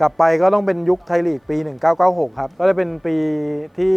กลับไปก็ต้องเป็นยุคไทยลีกปี 1996 ครับ ก็จะเป็นปีที่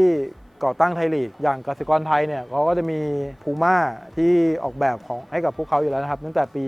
ก่อตั้งไทยลีก อย่างกสิกรไทยเนี่ยเขาก็จะมีพูม่าที่ออกแบบของให้กับพวกเขาอยู่แล้วนะครับ ตั้งแต่ปี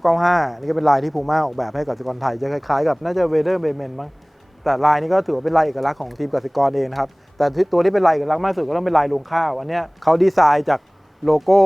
1995 นี่ก็เป็นลายที่พูม่าออกแบบให้กับกสิกรไทยจะคล้ายๆกับน่าจะเวเดอร์เบเมนมั้งแต่ลายนี้ก็ถือว่าเป็นลายเอกลักษณ์ของทีมกสิกรเองนะครับแต่ตัวที่เป็นลายเอกลักษณ์มากสุดก็ต้องเป็นลายรวงข้าวอันนี้เขาดีไซน์จากโลโก้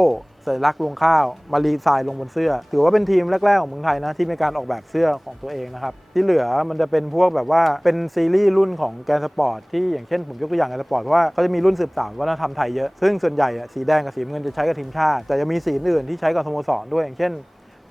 สัญลักษณ์รวงข้าวมารีไซน์ลงบนเสื้อ ถือว่าเป็นทีมแรก ๆ ของเมืองไทยนะ ที่มีการออกแบบเสื้อของตัวเองนะครับ ที่เหลือมันจะเป็นพวกแบบว่าเป็นซีรีส์รุ่นของแกนสปอร์ตที่อย่างเช่นผมยกตัวอย่างแกนสปอร์ตเพราะว่าเขาจะมีรุ่นสืบสานวัฒนธรรมไทยเยอะ ซึ่งส่วนใหญ่อะสีแดงกับสีเงินจะใช้กับทีมชาติ แต่จะมีสีอื่นที่ใช้กับสโมสรด้วยอย่างเช่น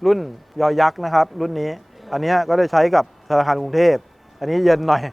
รุ่นยอยักษ์นะครับรุ่นนี้ อันนี้ก็ได้ใช้กับธนาคารกรุงเทพ อันนี้เย็นหน่อย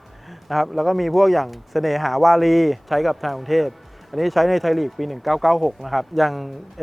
นะครับแล้วก็มีพวกอย่างเสน่หาวารีใช้กับทางกรุงเทพ อันนี้ใช้ในไทยลีกปี 1996 นะครับ อย่าง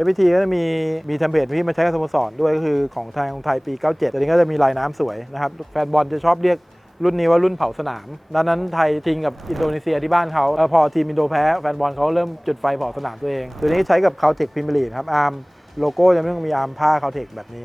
FPT ก็จะมีมีเทมเพลตที่มาใช้กับสโมสรด้วยก็คือของทางไทยปี 97 ตัวนี้ก็จะมีลายน้ำสวยนะครับ แฟนบอลจะชอบเรียกรุ่นนี้ว่ารุ่นเผาสนาม ดังนั้นไทยทิ้งกับอินโดนีเซียที่บ้านเขาเอพอทีมอินโดแพ้แฟนบอลเขาเริ่มจุดไฟเผาสนามตัวเอง ตัวนี้ใช้กับคาวเทคพรีเมียร์ลีกครับ อาร์มโลโก้จะไม่ต้องมีอาร์มผ้าคาวเทคแบบนี้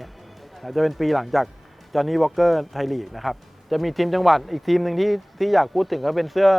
จะเป็นปีหลังจากจอห์นนี่วอลเกอร์ไทยลีกนะครับ จะมีทีมจังหวัดอีกทีมหนึ่งที่ที่อยากพูดถึงก็เป็นเสื้อ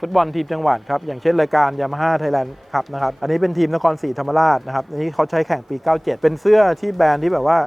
ฟุตบอลทีมจังหวัดครับ อย่างเช่นรายการยามาฮ่าไทยแลนด์ครับนะครับ อันนี้เป็นทีมนครศรีธรรมราชนะครับ อันนี้เขาใช้แข่งปี 97 เป็นเสื้อที่แบรนด์ที่แบบว่า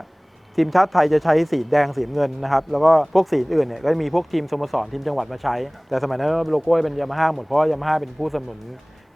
ทีมชาติไทยจะใช้สีแดงสีเงินนะครับ แล้วก็พวกสีอื่นเนี่ยก็จะมีพวกทีมสโมสรทีมจังหวัดมาใช้ แต่สมัยนั้นโลโก้เป็นยามาฮ่าหมดเพราะยามาฮ่าเป็นผู้สนับสนุน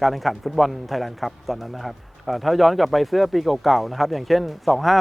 การแข่งขันฟุตบอลไทยแลนด์ครับตอนนั้นนะครับ ถ้าย้อนกลับไปเสื้อปีเก่าๆนะครับอย่างเช่น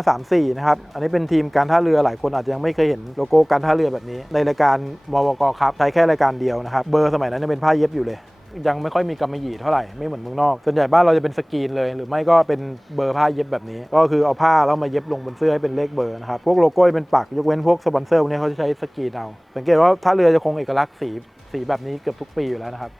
2534 นะครับ อันนี้เป็นทีมการท่าเรือหลายคนอาจจะยังไม่เคยเห็นโลโก้การท่าเรือแบบนี้ ในรายการมวกครับใช้แค่รายการเดียวนะครับเบอร์สมัยนั้นยังเป็นผ้าเย็บอยู่เลย ยังไม่ค่อยมีกำมะหยี่เท่าไหร่ไม่เหมือนเมืองนอก ส่วนใหญ่บ้านเราจะเป็นสกรีนเลย หรือไม่ก็เป็นเบอร์ผ้าเย็บแบบนี้ ก็คือเอาผ้าแล้วมาเย็บลงบนเสื้อให้เป็นเลขเบอร์นะครับพวกโลโก้เป็นปักยกเว้นพวกสปอนเซอร์พวกนี้เขาจะใช้สกรีนเอาสังเกตว่าท่าเรือจะคงเอกลักษณ์สีสีแบบนี้เกือบทุกปีอยู่แล้วนะครับ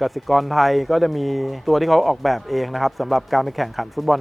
กสิกรไทยก็จะมีตัวที่เขาออกแบบเองนะครับสำหรับการไปแข่งขันฟุตบอล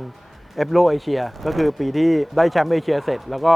เอฟโรเอเชียก็คือปีที่ได้แชมป์เอเชียเสร็จ แล้วก็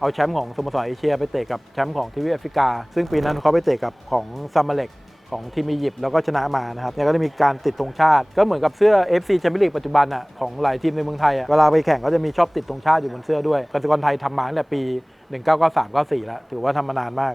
เอาแชมป์ของสโมสรเอเชียไปเตะกับแชมป์ของทีวีแอฟริกา ซึ่งปีนั้นเขาไปเตะกับของซัมมาเล็กของทีมอียิปต์แล้วก็ชนะมานะครับเนี่ยก็จะมีการติดธงชาติ ก็เหมือนกับเสื้อ FC แชมเปี้ยนลีกปัจจุบันอะของหลายทีมในเมืองไทยอะเวลาไปแข่งก็จะมีชอบติดธงชาติอยู่บนเสื้อด้วยกสิกรไทยทำมาตั้งแต่ปี 1993 94 แล้วถือว่าทำมานานมาก